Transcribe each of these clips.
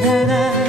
La, la,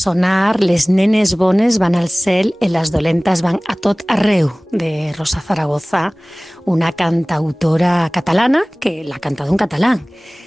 sonar Les nenes bones van al cel en las dolentas van a tot arreu de Rosa Zaragoza, una cantautora catalana que la ha cantado en catalán.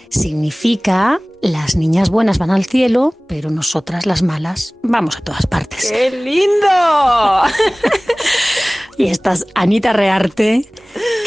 Significa las niñas buenas van al cielo, pero nosotras las malas vamos a todas partes. ¡Qué lindo! Y esta es Anita Rearte,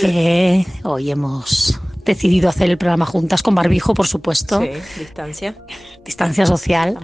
que hoy hemos decidido hacer el programa juntas con barbijo, por supuesto, Sí, distancia. distancia social.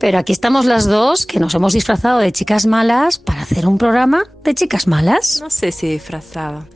Pero aquí estamos las dos, que nos hemos disfrazado de chicas malas para hacer un programa de chicas malas. No sé si disfrazada.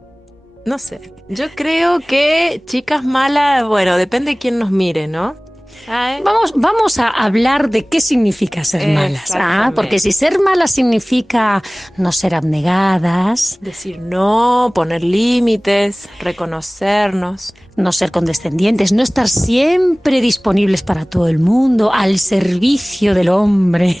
No sé. Yo creo que chicas malas, bueno, depende de quién nos mire, ¿no? Ah, ¿eh? Vamos, vamos a hablar de qué significa ser malas. Ah, porque si ser malas significa no ser abnegadas, Decir no, poner límites, reconocernos. no ser condescendientes, no estar siempre disponibles para todo el mundo, al servicio del hombre.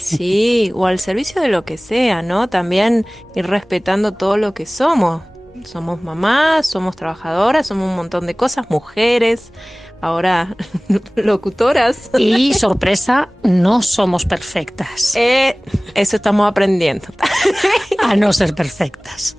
Sí, o al servicio de lo que sea, ¿no? También ir respetando todo lo que somos. Somos mamás, somos trabajadoras, somos un montón de cosas, mujeres, ahora locutoras. Y sorpresa, no somos perfectas. Eh, eso estamos aprendiendo. a no ser perfectas.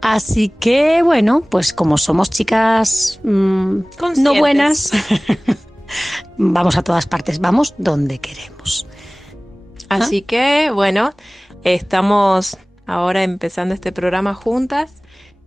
Así que, bueno, pues como somos chicas mm, no buenas, vamos a todas partes, vamos donde queremos. Así que, bueno, estamos ahora empezando este programa juntas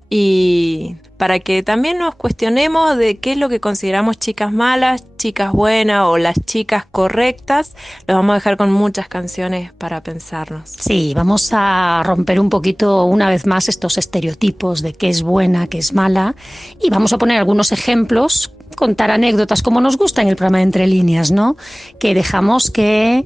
y para que también nos cuestionemos de qué es lo que consideramos chicas malas, chicas buenas o las chicas correctas, los vamos a dejar con muchas canciones para pensarnos. Sí, vamos a romper un poquito una vez más estos estereotipos de qué es buena, qué es mala y vamos a poner algunos ejemplos, contar anécdotas como nos gusta en el programa de Entre Líneas, ¿no? Que dejamos que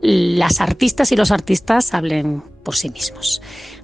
las artistas y los artistas hablen por sí mismos.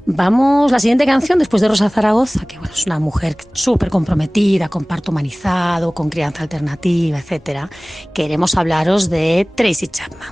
Vamos, la siguiente canción, después de Rosa Zaragoza, que bueno, es una mujer súper comprometida con parto humanizado, con crianza alternativa, etcétera. Queremos hablaros de Tracy Chapman.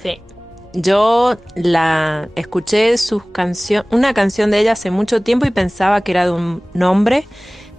Sí. Yo la escuché sus canción, una canción de ella hace mucho tiempo y pensaba que era de un nombre.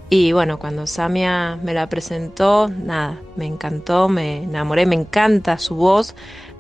Y bueno, cuando Samia me la presentó, nada, me encantó, me enamoré, me encanta su voz.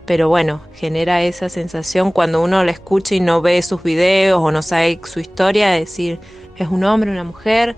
Pero bueno, genera esa sensación cuando uno la escucha y no ve sus videos o no sabe su historia, de decir, es un hombre, una mujer.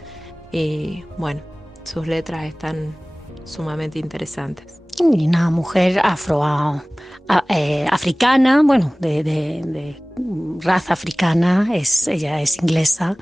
Y bueno, sus letras están sumamente interesantes. Una mujer afro, eh, africana, bueno, de raza africana, es, ella es inglesa.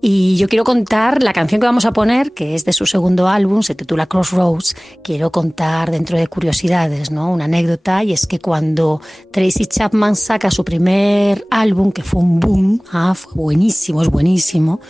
Y yo quiero contar la canción que vamos a poner, que es de su segundo álbum, se titula Crossroads. Quiero contar dentro de curiosidades, ¿no? Una anécdota, y es que cuando Tracy Chapman saca su primer álbum, que fue un boom, ah, fue buenísimo, es buenísimo,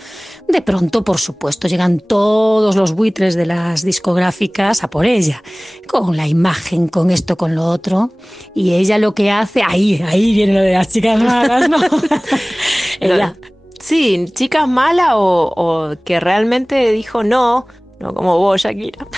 de pronto, por supuesto, llegan todos los buitres de las discográficas a por ella, con la imagen, con esto, con lo otro. Y ella lo que hace, ahí, ahí viene lo de las chicas malas, ¿no? Ella. Sí, chicas malas o, o que realmente dijo no, no como vos, Shakira.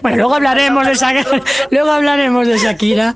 Bueno, luego hablaremos de Shakira. Luego hablaremos de Shakira.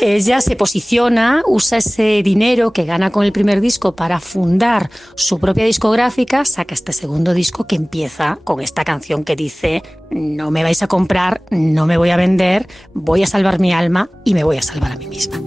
Ella se posiciona, usa ese dinero que gana con el primer disco para fundar su propia discográfica, saca este segundo disco que empieza con esta canción que dice no me vais a comprar, no me voy a vender, voy a salvar mi alma y me voy a salvar a mí misma.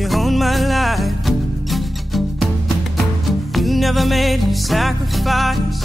You own my life. You never made me sacrifice.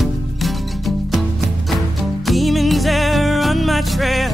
Demons there on my trail.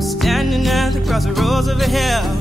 Standing at the crossroads of hell.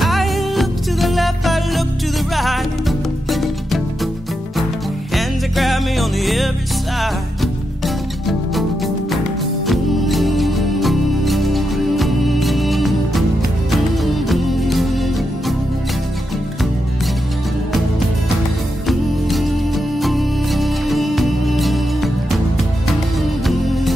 I look to the left, I look to the right. Hands that grab me on the every side.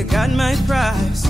I got my prize.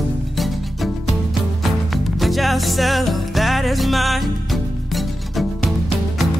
Which I'll sell, that is mine.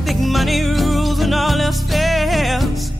Think money rules when all else fails.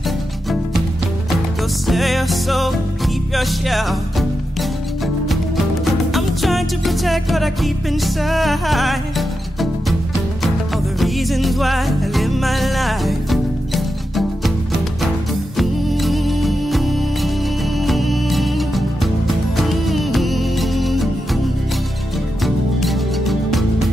Go sell your soul, keep your shell. I'm trying to protect what I keep inside. All the reasons why I live my life.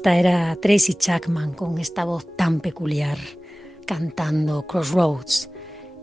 Esta era Tracy Chapman con esta voz tan peculiar cantando Crossroads.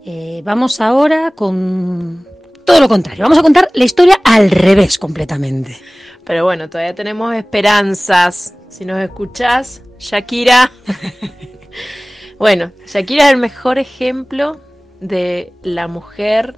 Eh, vamos ahora con todo lo contrario. Vamos a contar la historia al revés completamente. Pero bueno, todavía tenemos esperanzas. Si nos escuchás, Shakira. bueno, Shakira es el mejor ejemplo de la mujer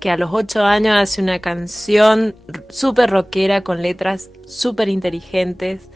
que a los ocho años hace una canción súper rockera con letras súper inteligentes.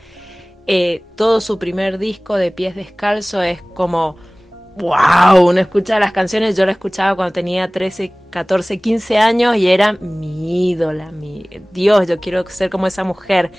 Eh, todo su primer disco de Pies Descalzo es como, wow, uno escucha las canciones, yo la escuchaba cuando tenía 13, 14, 15 años y era mi ídola, mi Dios, yo quiero ser como esa mujer.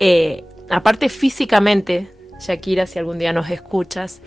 Eh, aparte físicamente, Shakira, si algún día nos escuchas,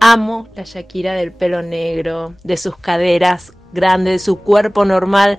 amo la Shakira del pelo negro, de sus caderas grandes, de su cuerpo normal.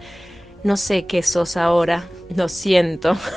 No sé qué sos ahora, lo siento.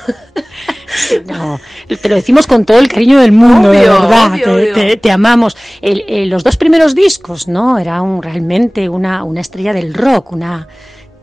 No, te lo decimos con todo el cariño del mundo, de verdad. obvio, te, obvio. te- te amamos. El- el- los dos primeros discos, ¿no? Era un, realmente una, una estrella del rock, una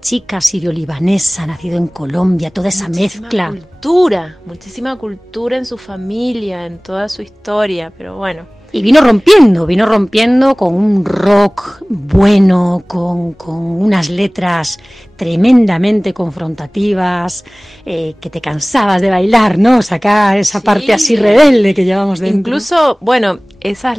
chica sirio-libanesa, nacida en Colombia, toda esa Muchísima mezcla. cultura, muchísima cultura en su familia, en toda su historia, pero bueno. Y vino rompiendo, vino rompiendo con un rock bueno, con, con unas letras tremendamente confrontativas, eh, que te cansabas de bailar, ¿no? Sacar esa Sí. parte así rebelde que llevamos dentro. Incluso, bueno, esas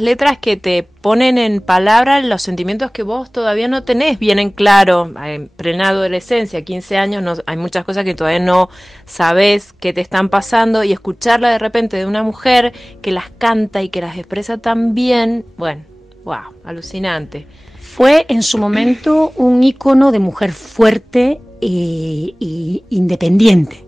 letras que te ponen en palabras los sentimientos que vos todavía no tenés bien en claro, en plena adolescencia, 15 años, no, hay muchas cosas que todavía no sabes que te están pasando y escucharla de repente de una mujer que las canta y que las expresa tan bien, bueno, wow, alucinante. Fue en su momento un ícono de mujer fuerte y, y independiente.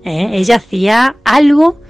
¿eh? Ella hacía algo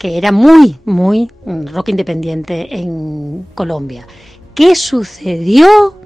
que era muy, muy mm, rock independiente en Colombia. ¿Qué sucedió?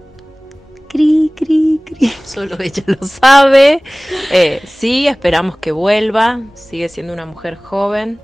Cri, cri, cri. Solo ella lo sabe. Eh, sí, esperamos que vuelva. Sigue siendo una mujer joven.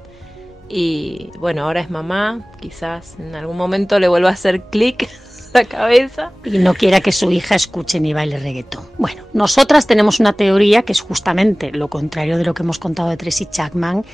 Y bueno, ahora es mamá. Quizás en algún momento le vuelva a hacer clic la cabeza. Y no quiera que su hija escuche ni baile reggaetón. Bueno, nosotras tenemos una teoría que es justamente lo contrario de lo que hemos contado de Tracy Chapman,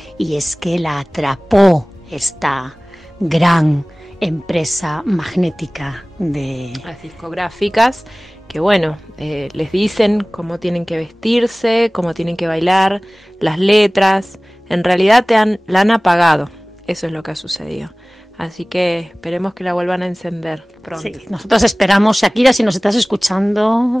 y es que la atrapó esta gran empresa magnética de Las discográficas. Que bueno, eh, les dicen cómo tienen que vestirse, cómo tienen que bailar, las letras. En realidad te han, la han apagado. Eso es lo que ha sucedido. Así que esperemos que la vuelvan a encender pronto. Sí, nosotros esperamos, Shakira, si nos estás escuchando,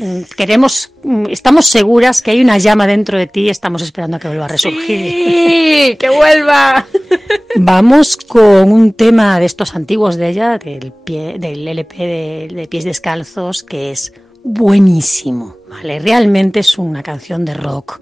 mm, queremos, mm, estamos seguras que hay una llama dentro de ti y estamos esperando a que vuelva a resurgir. ¡Sí! ¡Que vuelva! Vamos con un tema de estos antiguos de ella, del, pie, del LP de, de Pies Descalzos, que es buenísimo, ¿vale? Realmente es una canción de rock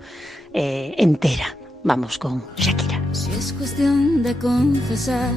eh, entera. Vamos con Shakira. Si es cuestión de confesar,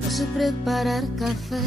no sé preparar café,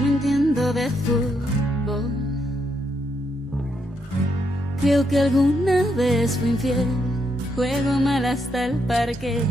no entiendo de fútbol. Creo que alguna vez fui infiel, juego mal hasta el parque,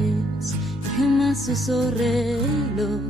jamás uso reloj.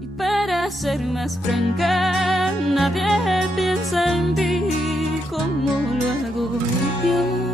Y para ser más franca, nadie piensa en ti como lo hago yo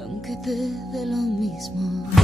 aunque te dé lo mismo.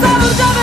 cielo está cansado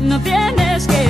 No tienes que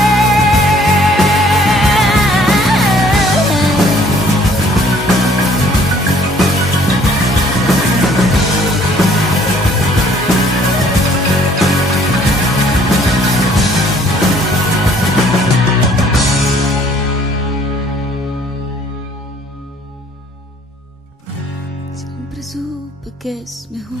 que es mejor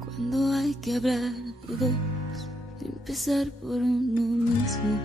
cuando hay que hablar de dos, empezar por uno mismo.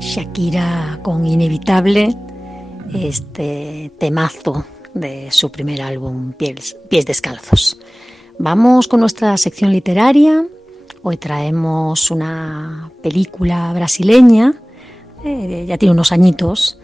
Shakira con Inevitable, este temazo de su primer álbum, Pies Descalzos. Vamos con nuestra sección literaria. Hoy traemos una película brasileña, eh, ya tiene unos añitos.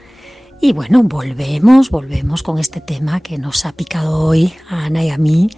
Y bueno, volvemos, volvemos con este tema que nos ha picado hoy a Ana y a mí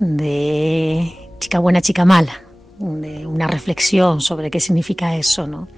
de chica buena, chica mala, de una reflexión sobre qué significa eso, ¿no?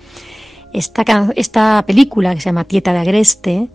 Esta, esta película que se llama Tieta de Agreste,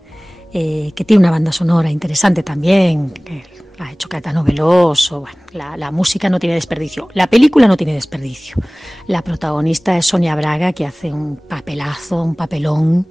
eh, que tiene una banda sonora interesante también, que ha hecho Caetano Veloso, la, la, música no tiene desperdicio, la película no tiene desperdicio. La protagonista es Sonia Braga, que hace un papelazo, un papelón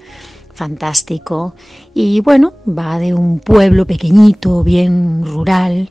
fantástico, y bueno, va de un pueblo pequeñito, bien rural,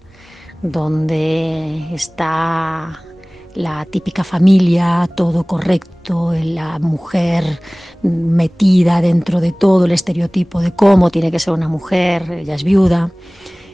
donde está la típica familia, todo correcto, la mujer metida dentro de todo el estereotipo de cómo tiene que ser una mujer, ella es viuda,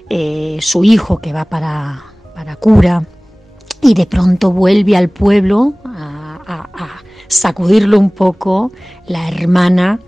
eh, su hijo que va para, para, cura y de pronto vuelve al pueblo a, a, sacudirlo un poco la hermana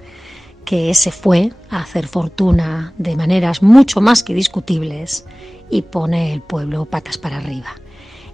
que se fue a hacer fortuna de maneras mucho más que discutibles y pone el pueblo patas para arriba.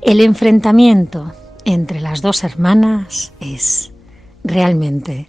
El enfrentamiento entre las dos hermanas es realmente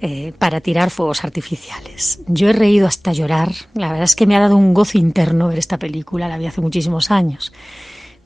eh, para tirar fuegos artificiales. Yo he reído hasta llorar. La verdad es que me ha dado un gozo interno ver esta película, la vi hace muchísimos años.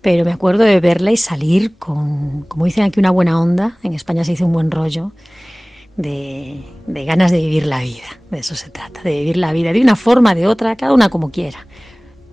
Pero me acuerdo de verla y salir con, como dicen aquí, una buena onda. En España se dice un buen rollo. De, ganas de vivir la vida. De eso se trata, de vivir la vida de una forma, de otra, cada una como quiera.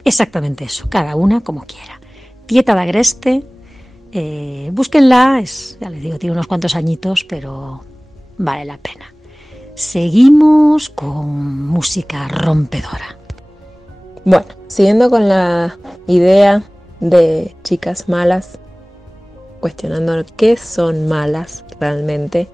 Exactamente eso, cada una como quiera. Tieta de Agreste, eh, búsquenla, es, ya les digo, tiene unos cuantos añitos, pero vale la pena. Seguimos con música rompedora. Bueno, siguiendo con la idea de chicas malas, cuestionando qué son malas realmente,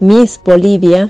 Miss Bolivia,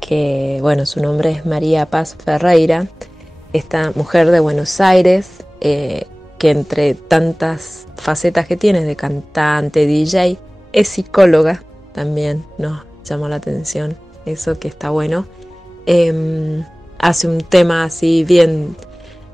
que bueno, su nombre es María Paz Ferreira, esta mujer de Buenos Aires, eh, que entre tantas facetas que tiene de cantante, DJ, es psicóloga también, nos llamó la atención eso que está bueno. Eh, hace un tema así bien,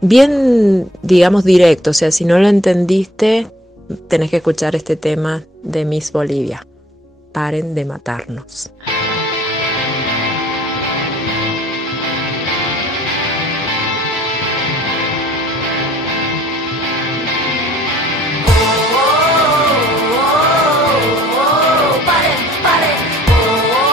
bien, digamos, directo, o sea, si no lo entendiste, tenés que escuchar este tema de Miss Bolivia. Paren de matarnos.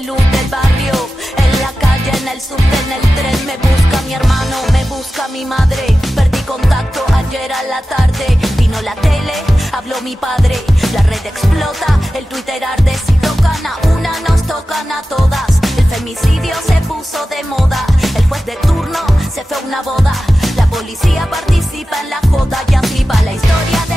Luz del barrio, en la calle, en el subte, en el tren. Me busca mi hermano, me busca mi madre. Perdí contacto ayer a la tarde. Vino la tele, habló mi padre. La red explota, el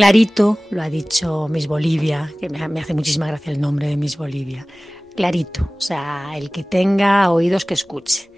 Clarito, lo ha dicho Miss Bolivia, que me, hace muchísima gracia el nombre de Miss Bolivia. Clarito, o sea, el que tenga oídos que escuche.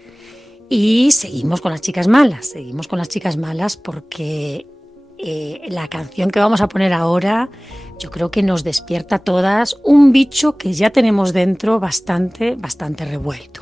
Y seguimos con las chicas malas, seguimos con las chicas malas porque eh, la canción que vamos a poner ahora yo creo que nos despierta a todas un bicho que ya tenemos dentro bastante, bastante revuelto.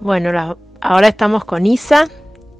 Bueno, ahora estamos con Isa.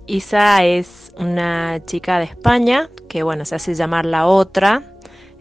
Isa es una chica de España que, bueno, se hace llamar la otra.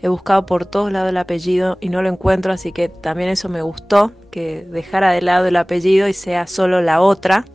He buscado por todos lados el apellido y no lo encuentro, así que también eso me gustó, que dejara de lado el apellido y sea solo la otra.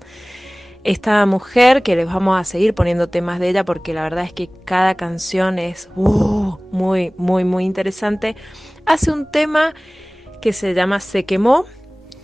Esta mujer, que les vamos a seguir poniendo temas de ella porque la verdad es que cada canción es uh, muy, muy, muy interesante, hace un tema que se llama Se quemó,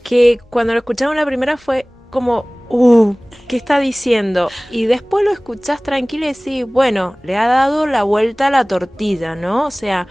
que cuando lo escuchamos la primera fue como, uh, ¿qué está diciendo? Y después lo escuchás tranquilo y decís, bueno, le ha dado la vuelta a la tortilla, ¿no? O sea,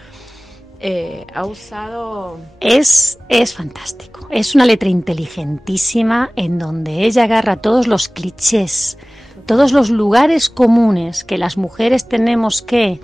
eh, ha usado... Es, es fantástico. Es una letra inteligentísima en donde ella agarra todos los clichés, todos los lugares comunes que las mujeres tenemos que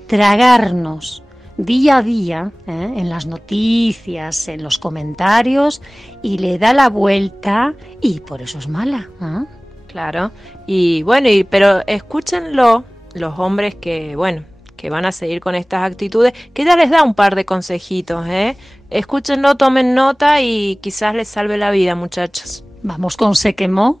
tragarnos día a día ¿eh? en las noticias, en los comentarios y le da la vuelta y por eso es mala. ¿eh? Claro. Y bueno, y, pero escúchenlo los hombres que, bueno, que van a seguir con estas actitudes, que ya les da un par de consejitos, ¿eh? Escúchenlo, tomen nota y quizás les salve la vida, muchachos. Vamos con Se quemó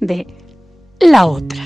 de la otra.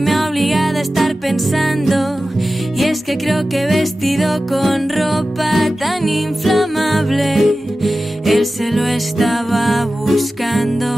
Me ha obligado a estar pensando, y es que creo que vestido con ropa tan inflamable, él se lo estaba buscando.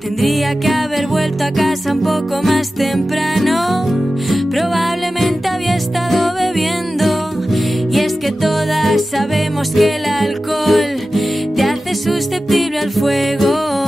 Tendría que haber vuelto a casa un poco más temprano. Probablemente había estado bebiendo. Y es que todas sabemos que el alcohol te hace susceptible al fuego.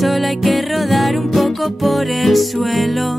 Solo hay que rodar un poco por el suelo.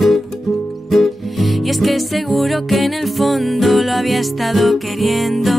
Y es que seguro que en el fondo lo había estado queriendo.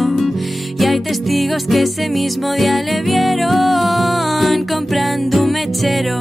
Y hay testigos que ese mismo día le vieron comprando un mechero.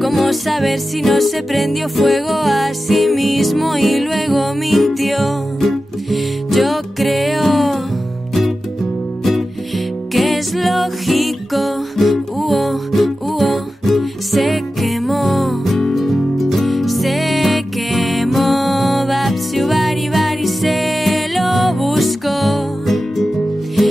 ¿Cómo saber si no se prendió fuego a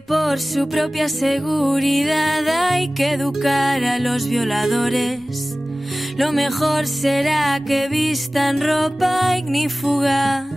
por su propia seguridad hay que educar a los violadores. Lo mejor será que vistan ropa ignífuga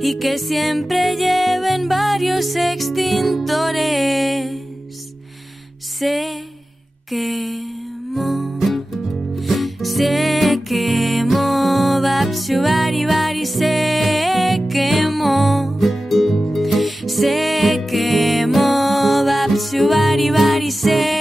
y que siempre lleven varios extintores. Se quemó, se quemó, Bari se quemó, se quemó, Babsu Bari Bari se quemó,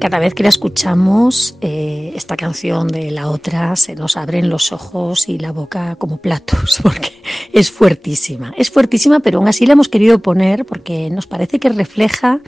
cada vez que la escuchamos, eh, esta canción de la otra, se nos abren los ojos y la boca como platos, porque es fuertísima. Es fuertísima, pero aún así la hemos querido poner porque nos parece que refleja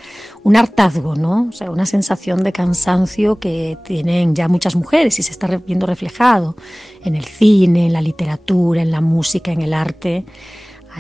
un hartazgo, ¿no? O sea, una sensación de cansancio que tienen ya muchas mujeres y se está viendo reflejado en el cine, en la literatura, en la música, en el arte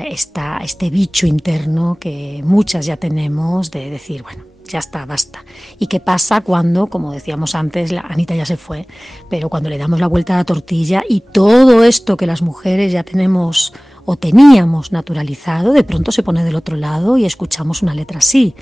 esta, este bicho interno que muchas ya tenemos de decir, bueno, ya está, basta. ¿Y qué pasa cuando, como decíamos antes, la Anita ya se fue, pero cuando le damos la vuelta a la tortilla y todo esto que las mujeres ya tenemos o teníamos naturalizado, de pronto se pone del otro lado y escuchamos una letra así.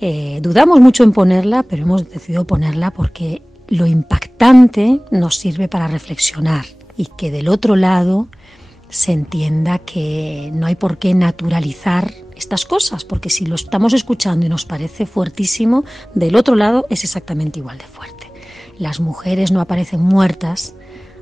Eh, dudamos mucho en ponerla, pero hemos decidido ponerla porque lo impactante nos sirve para reflexionar y que del otro lado se entienda que no hay por qué naturalizar estas cosas, porque si lo estamos escuchando y nos parece fuertísimo, del otro lado es exactamente igual de fuerte. Las mujeres no aparecen muertas,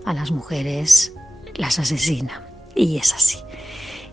a las mujeres las asesinan. Y es así.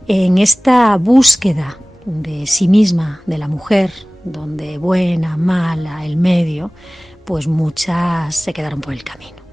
En esta búsqueda de sí misma, de la mujer, donde buena, mala, el medio, pues muchas se quedaron por el camino.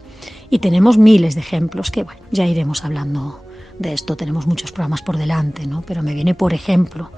Y tenemos miles de ejemplos que, bueno, ya iremos hablando de esto, tenemos muchos programas por delante, ¿no? Pero me viene, por ejemplo,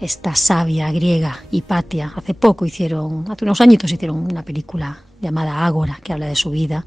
esta sabia griega, Hipatia. Hace poco hicieron, hace unos añitos hicieron una película llamada Ágora, que habla de su vida.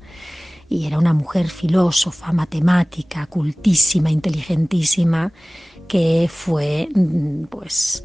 Y era una mujer filósofa, matemática, cultísima, inteligentísima, que fue, mm, pues,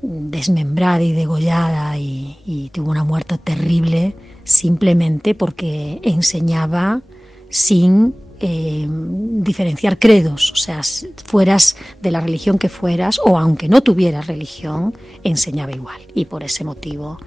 desmembrada y degollada y, y tuvo una muerte terrible simplemente porque enseñaba sin eh, diferenciar credos, o sea, fueras de la religión que fueras o aunque no tuvieras religión, enseñaba igual. Y por ese motivo,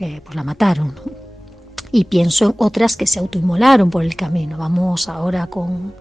eh, pues la mataron. Y pienso en otras que se autoinmolaron por el camino. Vamos ahora con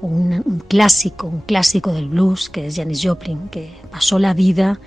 un, clásico, un clásico del blues, que es Janis Joplin, que pasó la vida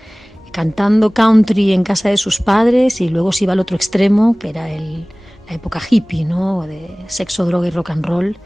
cantando country en casa de sus padres y luego se iba al otro extremo, que era la época hippie, ¿no? de sexo, droga y rock and roll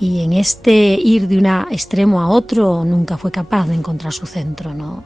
y en este ir de un extremo a otro nunca fue capaz de encontrar su centro. ¿no?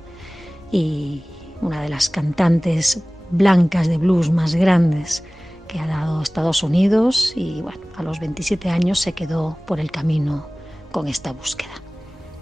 Y una de las cantantes blancas de blues más grandes que ha dado Estados Unidos y bueno, a los 27 años se quedó por el camino con esta búsqueda.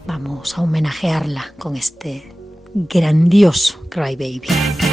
Vamos a homenajearla con este grandioso Cry Baby.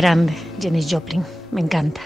grande, Janis Joplin. Me encanta,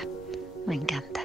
me encanta.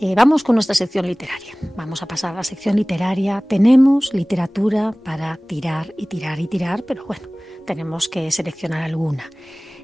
Eh, vamos con nuestra sección literaria. Vamos a pasar a la sección literaria. Tenemos literatura para tirar y tirar y tirar, pero bueno, tenemos que seleccionar alguna.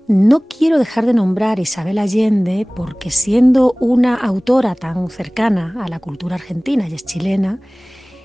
No quiero dejar de nombrar Isabel Allende porque siendo una autora tan cercana a la cultura argentina y es chilena,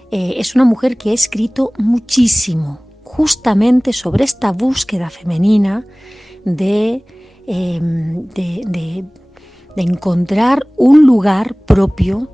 eh, es una mujer que ha escrito muchísimo justamente sobre esta búsqueda femenina de Em, de, de, encontrar un lugar propio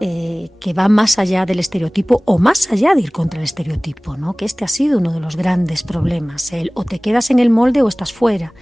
eh, que va más allá del estereotipo o más allá de ir contra el estereotipo, ¿no? que este ha sido uno de los grandes problemas, el o te quedas en el molde o estás fuera.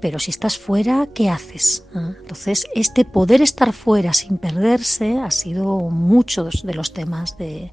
Pero si estás fuera, ¿qué haces? ¿Ah? Entonces, este poder estar fuera sin perderse ha sido muchos de los temas de,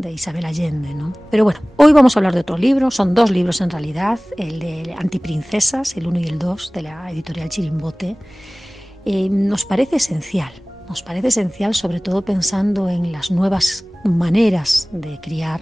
de Isabel Allende. ¿no? Pero bueno, hoy vamos a hablar de otro libro, son dos libros en realidad, el de Antiprincesas, el 1 y el 2, de la editorial Chirimbote. Eh, nos parece esencial, nos parece esencial sobre todo pensando en las nuevas maneras de criar,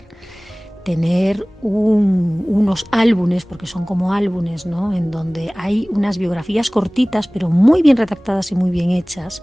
tener un- unos álbumes, porque son como álbumes, ¿no? en donde hay unas biografías cortitas, pero muy bien redactadas y muy bien hechas,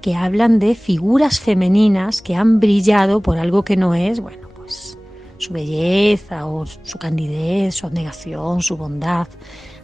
que hablan de figuras femeninas que han brillado por algo que no es, bueno, pues su belleza o su candidez, su abnegación, su bondad,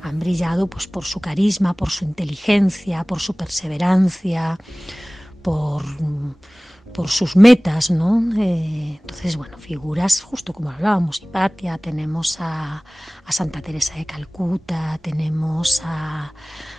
han brillado pues por su carisma, por su inteligencia, por su perseverancia, por, por sus metas, ¿no? Eh, entonces, bueno, figuras, justo como hablábamos, Hipatia, tenemos a, a Santa Teresa de Calcuta, tenemos a,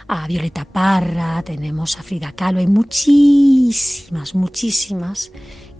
a Violeta Parra, tenemos a Frida Kahlo, hay muchísimas, muchísimas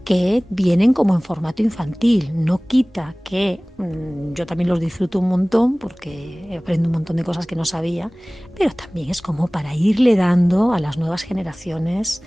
que vienen como en formato infantil. No quita que mm, yo también los disfruto un montón porque aprendo un montón de cosas que no sabía, pero también es como para irle dando a las nuevas generaciones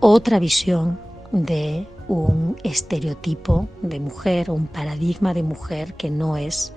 otra visión de un estereotipo de mujer un paradigma de mujer que no es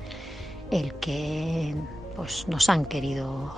el que pues nos han querido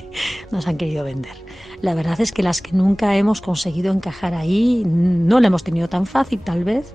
nos han querido vender. La verdad es que las que nunca hemos conseguido encajar ahí no la hemos tenido tan fácil tal vez,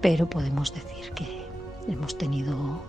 pero podemos decir que hemos tenido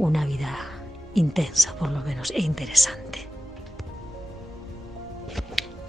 una vida intensa por lo menos e interesante.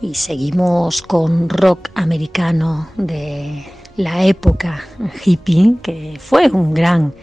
Y seguimos con rock americano de la época hippie, que fue un gran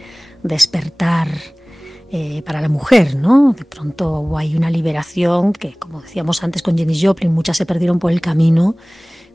despertar eh, para la mujer, ¿no? De pronto hay una liberación que, como decíamos antes con Jenny Joplin, muchas se perdieron por el camino,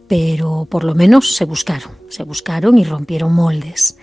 pero por lo menos se buscaron, se buscaron y rompieron moldes.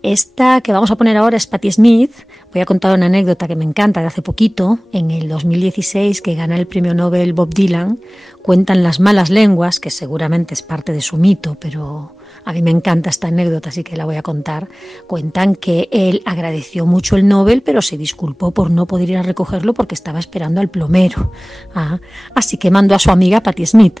Esta que vamos a poner ahora es Patti Smith. Voy a contar una anécdota que me encanta de hace poquito. En el 2016, que gana el premio Nobel Bob Dylan, cuentan las malas lenguas, que seguramente es parte de su mito, pero a mí me encanta esta anécdota, así que la voy a contar. Cuentan que él agradeció mucho el Nobel, pero se disculpó por no poder ir a recogerlo porque estaba esperando al plomero. Ah, así que mandó a su amiga Patti Smith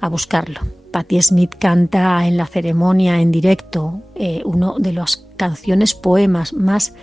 a buscarlo. Patti Smith canta en la ceremonia en directo eh, uno de las canciones poemas más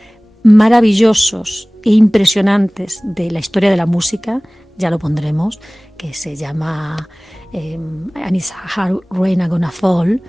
maravillosos e impresionantes de la historia de la música, ya lo pondremos, que se llama eh, And It's Hard Rain a Gonna Fall,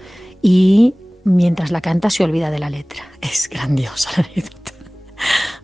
y mientras la canta se olvida de la letra. Es grandiosa la anécdota.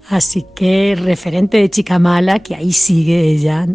Así que referente de chica mala, que ahí sigue ella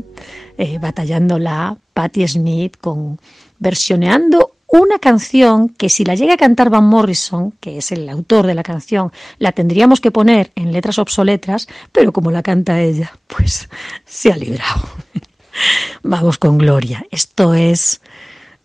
eh, batallándola, Patti Smith, con versioneando una canción que si la llega a cantar Van Morrison, que es el autor de la canción, la tendríamos que poner en letras obsoletas, pero como la canta ella, pues se ha librado. Vamos con Gloria. Esto es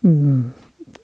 mm,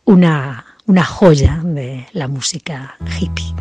una, una joya de la música hippie.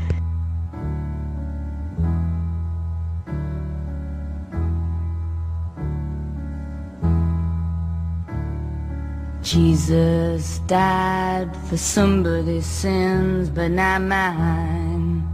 Jesus died for somebody's sins, but not mine.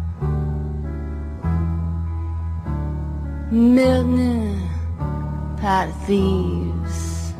Milton, pot thieves,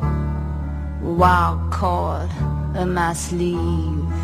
wild cord in my sleeve,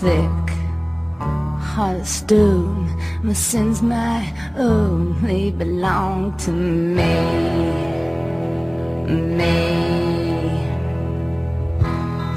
thick, heart of stone. My sins my own, they belong to me, me.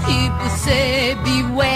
People say beware,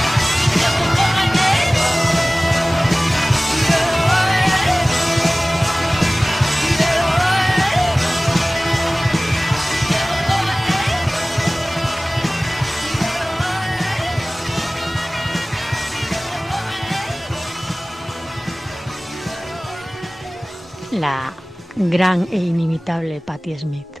gran e inimitable Patti Smith.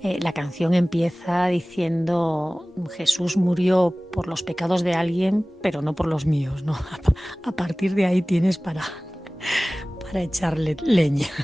Eh, la canción empieza diciendo Jesús murió por los pecados de alguien, pero no por los míos, ¿no? A, partir de ahí tienes para, para echarle leña.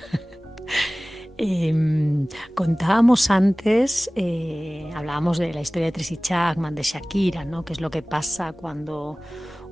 Eh, contábamos antes, eh, hablábamos de la historia de Tracy Chapman, de Shakira, ¿no? que es lo que pasa cuando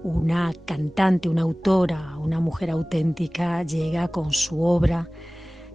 una cantante, una autora, una mujer auténtica llega con su obra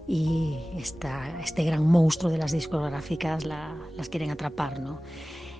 y esta, este gran monstruo de las discográficas la, las quieren atrapar. ¿no?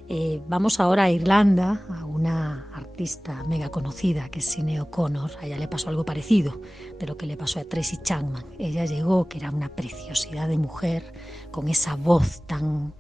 Eh, vamos ahora a Irlanda, a una artista mega conocida que es Sinead O'Connor. A le pasó algo parecido de lo que le pasó a Tracy Chapman. Ella llegó, que era una preciosidad de mujer, con esa voz tan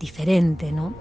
diferente, ¿no?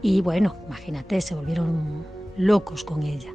Y bueno, imagínate, se volvieron locos con ella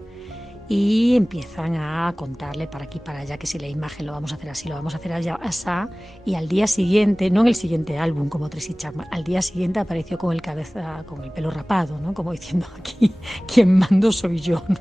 y empiezan a contarle para aquí para allá que si la imagen lo vamos a hacer así, lo vamos a hacer allá asá y al día siguiente, no en el siguiente álbum como Tracy Chapman, al día siguiente apareció con el cabeza con el pelo rapado, ¿no? Como diciendo aquí quien mando soy yo, ¿no?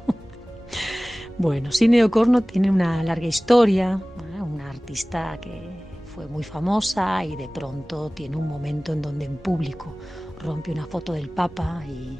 Bueno, O'Connor tiene una larga historia, ¿no? una artista que fue muy famosa y de pronto tiene un momento en donde en público rompe una foto del Papa y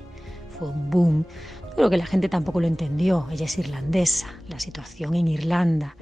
fue un boom. Creo que la gente tampoco lo entendió. Ella es irlandesa. La situación en Irlanda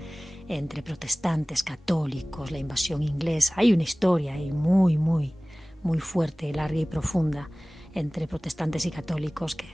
entre protestantes, católicos, la invasión inglesa. Hay una historia ahí muy, muy, muy fuerte, larga y profunda entre protestantes y católicos que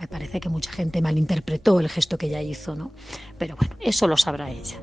me parece que mucha gente malinterpretó el gesto que ella hizo, ¿no? Pero bueno, eso lo sabrá ella.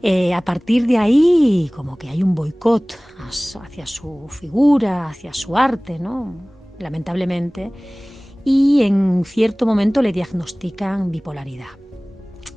Eh, a partir de ahí, como que hay un boicot hacia su figura, hacia su arte, ¿no? Lamentablemente y en cierto momento le diagnostican bipolaridad.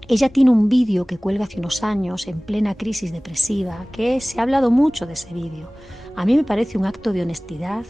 Ella tiene un vídeo que cuelga hace unos años en plena crisis depresiva, que se ha hablado mucho de ese vídeo. A mí me parece un acto de honestidad,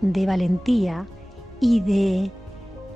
de valentía y de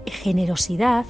generosidad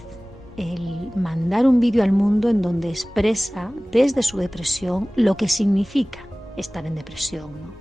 el mandar un vídeo al mundo en donde expresa desde su depresión lo que significa estar en depresión. ¿no?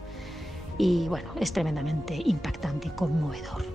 Y bueno, es tremendamente impactante y conmovedor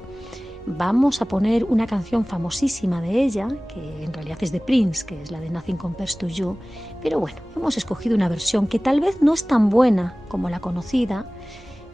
vamos a poner una canción famosísima de ella, que en realidad es de Prince, que es la de Nothing Compares to You, pero bueno, hemos escogido una versión que tal vez no es tan buena como la conocida,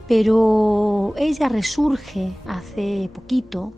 pero ella resurge hace poquito,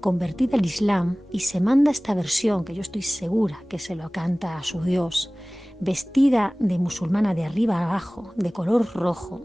convertida al Islam, y se manda esta versión, que yo estoy segura que se lo canta a su Dios, vestida de musulmana de arriba abajo, de color rojo,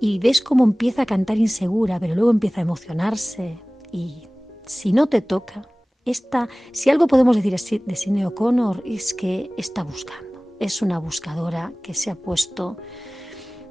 y ves cómo empieza a cantar insegura, pero luego empieza a emocionarse y si no te toca, esta, si algo podemos decir de Sidney O'Connor es que está buscando, es una buscadora que se ha puesto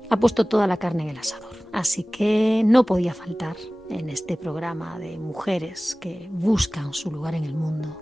ha puesto toda la carne en el asador. Así que no podía faltar en este programa de mujeres que buscan su lugar en el mundo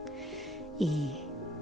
y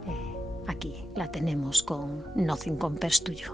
eh, aquí la tenemos con Nothing Compares to You.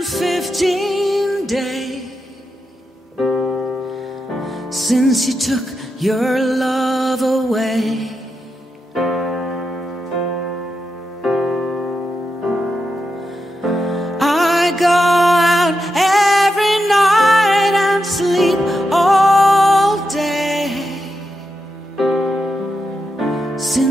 And fifteen days since you took your love away.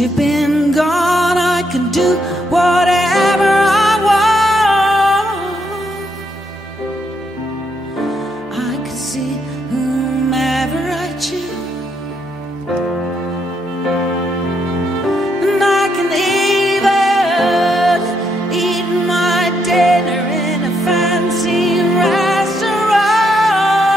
You've been gone, I can do whatever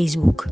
Facebook.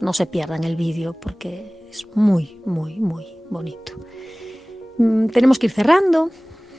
No se pierdan el vídeo porque es muy, muy, muy bonito. Mm, tenemos que ir cerrando.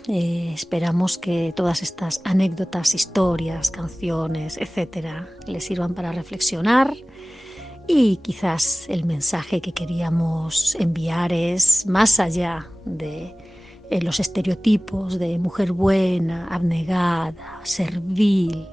Eh, esperamos que todas estas anécdotas, historias, canciones, etcétera, les sirvan para reflexionar y quizás el mensaje que queríamos enviar es más allá de eh, los estereotipos de mujer buena, abnegada, servil,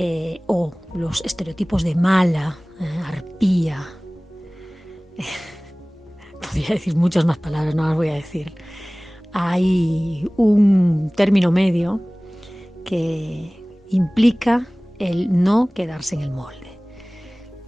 eh, o los estereotipos de mala, eh, arpía. Podría decir muchas más palabras, no las voy a decir. Hay un término medio que implica el no quedarse en el molde.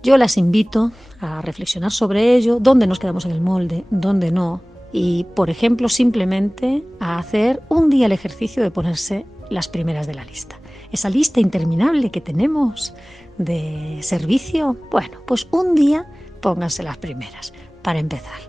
Yo las invito a reflexionar sobre ello, dónde nos quedamos en el molde, dónde no, y, por ejemplo, simplemente a hacer un día el ejercicio de ponerse las primeras de la lista. Esa lista interminable que tenemos de servicio, bueno, pues un día pónganse las primeras para empezar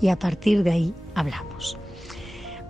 y a partir de ahí hablamos.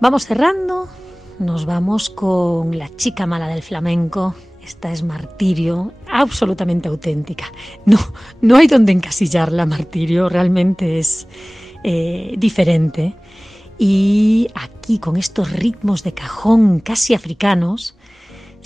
Vamos cerrando, nos vamos con la chica mala del flamenco, esta es martirio, absolutamente auténtica. No, no hay donde encasillarla, martirio, realmente es eh, diferente. Y aquí, con estos ritmos de cajón casi africanos,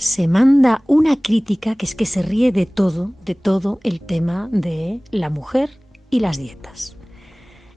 se manda una crítica que es que se ríe de todo, de todo el tema de la mujer y las dietas.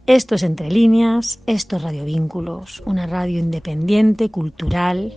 Esto es Entre Líneas, esto es Radio Vínculos, una radio independiente, cultural,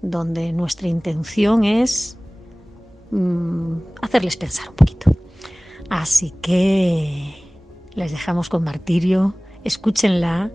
donde nuestra intención es Mm, hacerles pensar un poquito. Así que les dejamos con martirio, escúchenla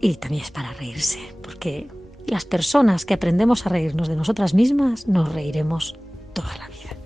y también es para reírse, porque las personas que aprendemos a reírnos de nosotras mismas nos reiremos toda la vida.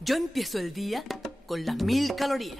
Yo empiezo el día con las mil calorías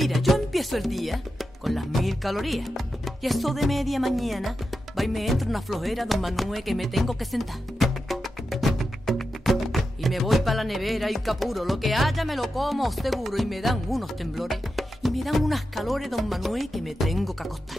Mira, yo empiezo el día con las mil calorías. Y eso de media mañana va y me entra una flojera, don Manuel, que me tengo que sentar. Me voy para la nevera y capuro, lo que haya me lo como seguro. Y me dan unos temblores y me dan unas calores, don Manuel, que me tengo que acostar.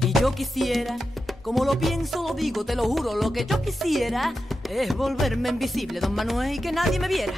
Y yo quisiera, como lo pienso, lo digo, te lo juro, lo que yo quisiera es volverme invisible, don Manuel, y que nadie me viera.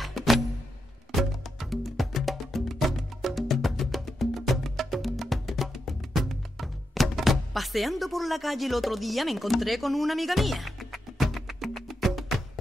Paseando por la calle el otro día me encontré con una amiga mía.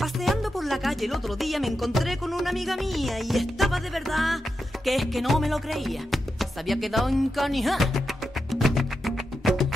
Paseando por la calle el otro día me encontré con una amiga mía y estaba de verdad que es que no me lo creía. Se había quedado en canija.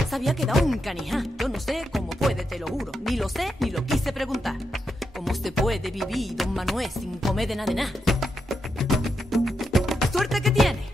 Se había quedado en canija. Yo no sé cómo puede, te lo juro. Ni lo sé ni lo quise preguntar. ¿Cómo se puede vivir, don Manuel, sin comer de nada de nada? Suerte que tiene.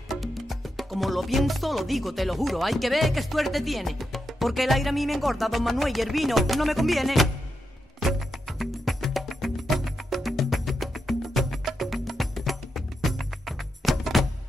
Como lo pienso, lo digo, te lo juro. Hay que ver qué suerte tiene. Porque el aire a mí me engorda, don Manuel, y el vino no me conviene.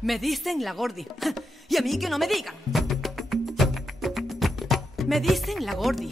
Me dicen la gordi. Y a mí que no me digan. Me dicen la gordi.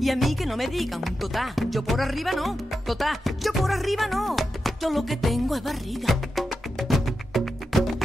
Y a mí que no me digan. Totá, yo por arriba no. Totá, yo por arriba no. Yo lo que tengo es barriga.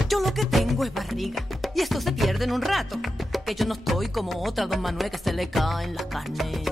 Yo lo que tengo es barriga. Y esto se pierde en un rato que yo no estoy como otra don Manuel que se le caen las carnes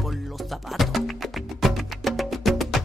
por los zapatos.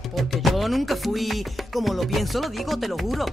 Porque yo nunca fui, como lo pienso, lo digo, te lo juro,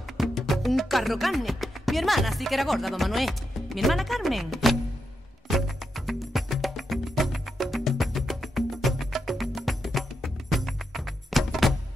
un carro carne. Mi hermana sí que era gorda, don Manuel. Mi hermana Carmen.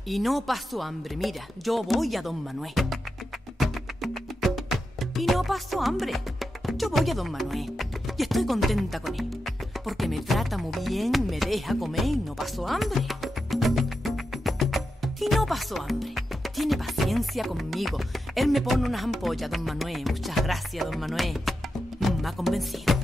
Y no paso hambre, mira, yo voy a don Manuel. Y no paso hambre, yo voy a don Manuel y estoy contenta con él, porque me trata muy bien, me deja comer y no paso hambre. Y no paso hambre, tiene paciencia conmigo. Él me pone unas ampollas, don Manuel, muchas gracias, don Manuel. Me ha convencido.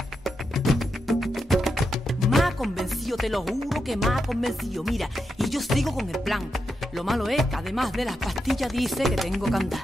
Me ha convencido, te lo juro que me ha convencido. Mira, y yo sigo con el plan. Lo malo es que además de las pastillas dice que tengo que andar.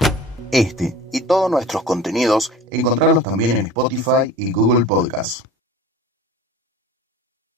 Este y todos nuestros contenidos encontrarlos también en Spotify y Google Podcasts.